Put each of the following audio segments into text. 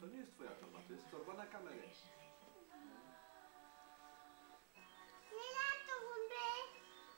To nie jest twoja torba, to jest torba na kamerę.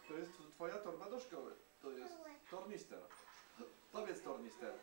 To jest twoja torba do szkoły. To jest tornister. Powiedz tornister.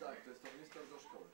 Tak, to jest tornister do szkoły.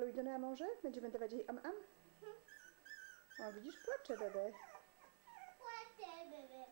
Lui donner à manger? Będziemy dawać jej am am? O, widzisz, płacze bebe. Płacę, bebé.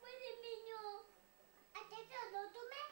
Puede mignon. A ty co, no to my?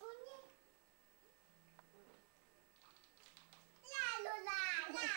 O nie. La, Lola, la.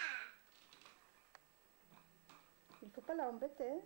Il faut pas l'embêter.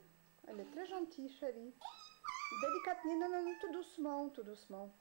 Elle est très gentille, chérie. Délicatement, non, non, non, tout doucement, tout doucement.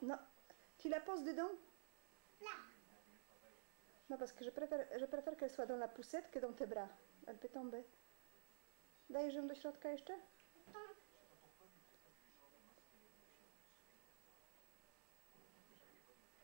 Non, tu la poses dedans La. Non, parce que je préfère, je préfère qu'elle soit dans la poussette que dans tes bras. Elle peut tomber. Dajesz ją do środka jeszcze?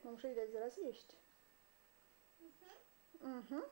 No muszę jej dać zaraz jeść. Mhm.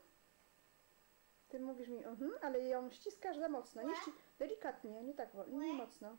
Ty mówisz mi mhm, ale ją ściskasz za mocno. Nie ści... Delikatnie, nie tak wolno, nie mocno.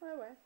Łe. Łe.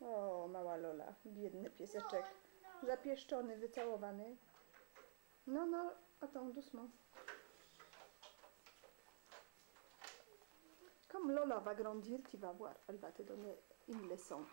O, mała Lola, biedny pieseczek. Zapieszczony, wycałowany. No, no, attends, doucement. Comme Lola va grandir, tu vas voir, elle va te donner une leçon.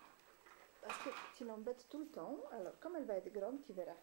Parce que tu l'embêtes tout le temps, alors comme elle va être grande, tu verras.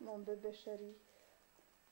Mon bébé chéri.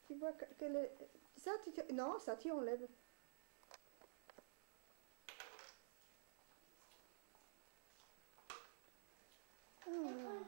Tu vois que- est... Ça, tu... Non, ça, tu enlèves. Ah,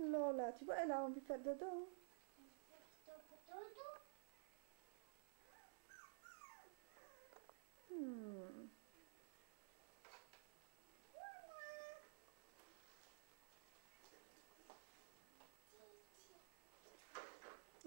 Lola, tu vois, elle a envie de faire dodo. To. Hmm.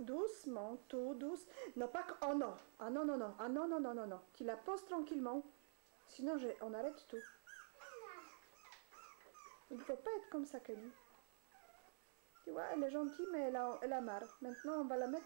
Doucement, tout douce. Non, pas que... Oh non. Ah non, non, non. Ah non, non, non, non, non. Tu la poses tranquillement. Sinon, on arrête tout. Il ne faut pas être comme ça, Kelly. Tu vois, elle est gentille, mais elle a, elle a marre. Maintenant, on va la mettre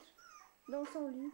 dans son lit.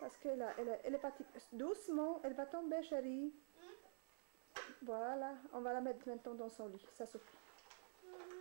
Parce qu'elle elle, elle est partie. Doucement, elle va tomber, chérie. Voilà, on va la mettre maintenant dans son lit. Ça suffit.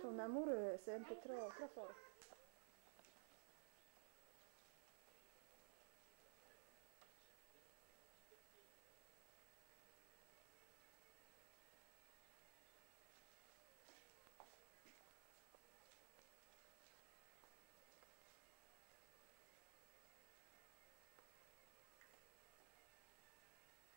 Ton amour, euh, c'est un peu trop, trop fort.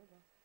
Bye-bye.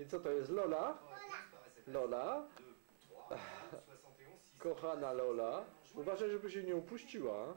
I co to jest Lola? Lola, 2, 3, 71, 6. kochana Lola. Uważaj, żeby się nie upuściła.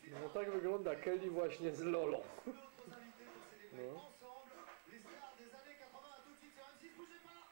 Philippe No tak wygląda Kelly właśnie z Lolą. D'autres invités pour célébrer Non. ensemble les stars des années 80. À tout de suite sur M6, bougez pas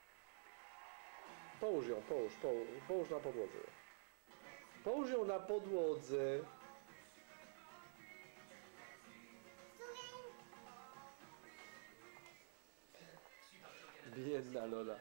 Połóż ją, połóż, połóż, połóż na podłodze. Połóż ją na podłodze. Biedna Lola.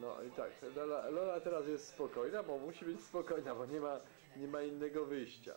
No i tak, Lola, Lola teraz jest spokojna, bo musi być spokojna, bo nie ma, nie ma innego wyjścia.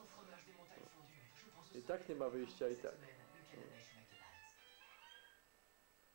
I tak nie ma wyjścia i tak.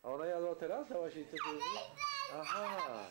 A ona jadła teraz? Dałaś jej coś Aha!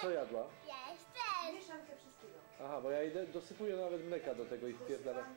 Co jadła? Ja. Mieszankę wszystkiego. Aha, bo ja idę, dosypuję nawet mleka do tego i wpierdalam.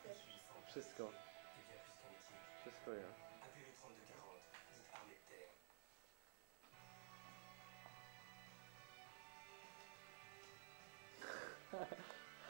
Wszystko. Wszystko ja.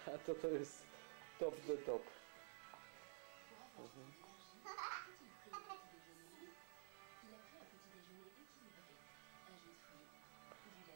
A to to jest top the top. Mhm.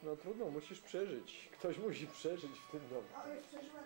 No trudno, musisz przeżyć. Ktoś musi przeżyć w tym domu. Ale przeżyła